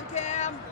on, Cam.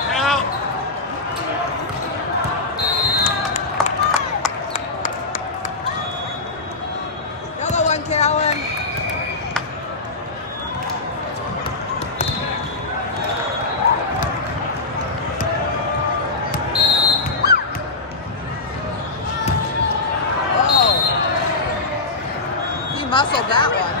Muscled that one.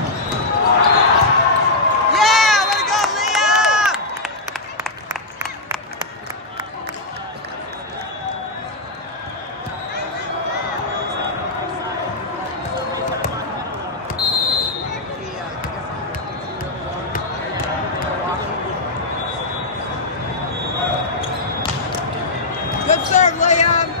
Good serve, Liam.